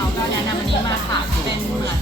เขาก็แนะนำอันนี้มาค่ะ เป็นเหมือน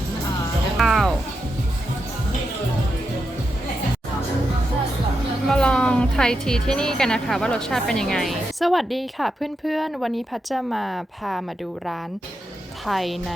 ข้าวมาลองไทยทีที่นี่กันนะคะ ว่ารสชาติเป็นยังไง สวัสดีค่ะเพื่อนๆ วันนี้พัชจะมาพามาดูร้านไทยใน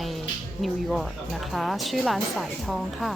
นิวยอร์กนะคะ ชื่อร้านสายทองค่ะ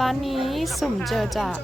ร้านนี้สุ่มเจอจาก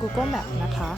Google Map นะคะ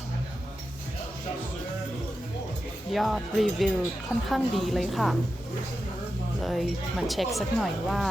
ยอดรีวิวค่อนข้างดีเลยค่ะ เลยมาเช็คสักหน่อยว่า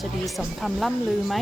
จะดีสมคำล่ำลือไหม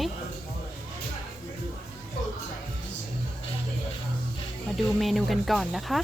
มาดูเมนูกันก่อนนะคะ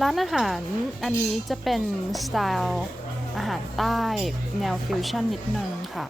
ร้านอาหารอันนี้จะเป็นสไตล์อาหารใต้แนวฟิวชั่นนิดนึงค่ะ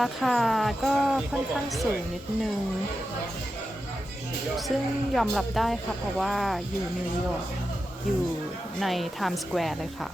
ราคาก็ค่อนข้างสูงนิดนึง ซึ่งยอมรับได้ค่ะ เพราะว่าอยู่นิวยอร์กอยู่ในไทม์สแควร์เลยค่ะ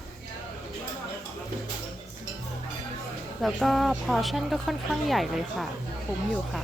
แล้วก็พอชั่นก็ค่อนข้างใหญ่เลยค่ะ คุ้มอยู่ค่ะ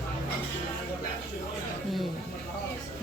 นี่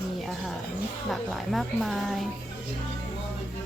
มีอาหารหลากหลายมากมาย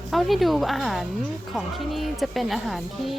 เท่าที่ดูอาหารของที่นี่จะเป็นอาหารที่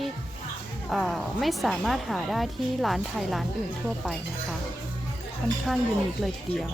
ไม่สามารถหาได้ที่ร้านไทยร้านอื่นทั่วไปนะคะ ค่อนข้างยูนิคเลยทีเดียว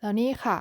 แล้วนี่ค่ะ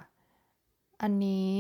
อันนี้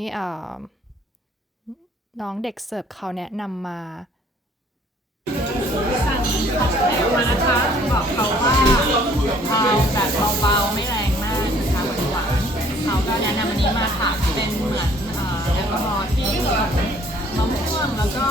น้องเด็กเสิร์ฟเขาแนะนำมามานะคะบอกเขาว่าเอาแบบเบาๆไม่แรงมากนะคะหวานๆเขาก็แนะนำอันนี้มาค่ะเป็นเหมือนแอลกอฮอล์ที่มะม่วงแล้วก็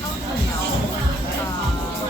ข้าวเหนียว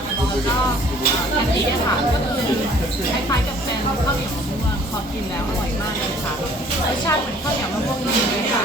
แล้วก็เอ่อกะทิอะค่ะก็คือคล้ายๆกับเป็นข้าวเหนียว พอกินแล้วอร่อยมากเลยค่ะรสชาติเหมือนข้าวเหนียวมะม่วงจริงเลยค่ะ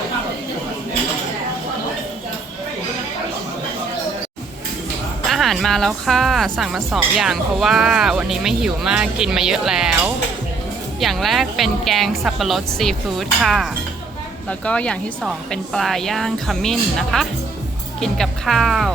อาหารมาแล้วค่ะสั่งมาสองอย่าง เพราะว่าวันนี้ไม่หิวมากกินมาเยอะแล้ว อย่างแรกเป็นแกงสับปะรดซีฟู้ดค่ะ แล้วก็อย่างที่สองเป็นปลาย่างขมิ้นนะคะ กินกับข้าว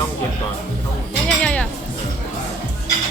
ต้องกินก่อน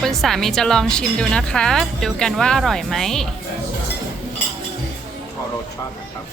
คุณสามีจะลองชิมดูนะคะ ดูกันว่าอร่อยไหมพอรสชาตินะครับ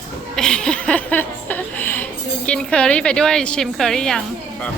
กินเคอรี่ไปด้วยชิมเคอรี่ยัง ครับ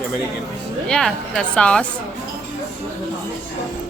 ยังไม่ได้กิน yeah the sauce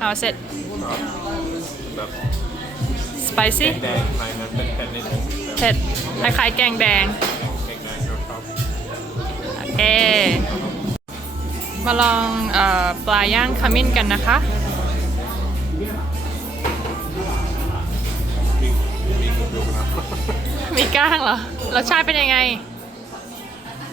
how's it ครับแบบ spicy แดงๆไทยนั้นเป็นแผ่นนิดนึงแบบเผ็ดคล้ายๆแกงแดงเด็กๆเราชอบ โอเค มาลองเออปลาย่างขมิ้นกันนะคะมีมีกลุ่มดูนะครับมีก้างเหรอ รสชาติเป็นยังไง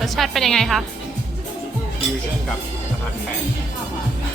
รสชาติเป็นยังไงคะฟิวชั่นกับอาหารแขก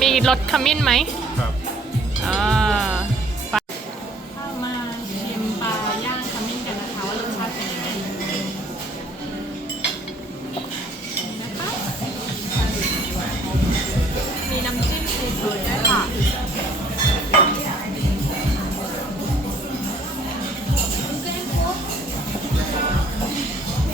มีรสขมิ้นไหมครับ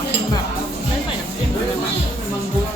อชิมแบบไม่ใส่น้ำจิ้มเลยนะคะมังบุก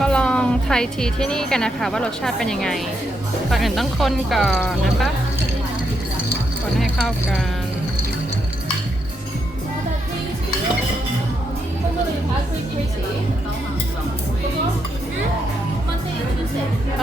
มาลองไทยทีที่นี่กันนะคะ ว่ารสชาติเป็นยังไงก่อนอื่นต้องคนก่อนนะคะ คนให้เข้ากัน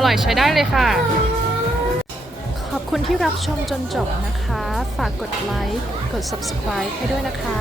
ร่อยใช้ได้เลยค่ะ ขอบคุณที่รับชมจนจบนะคะ ฝากกดไลค์ กด subscribe ให้ด้วยนะคะ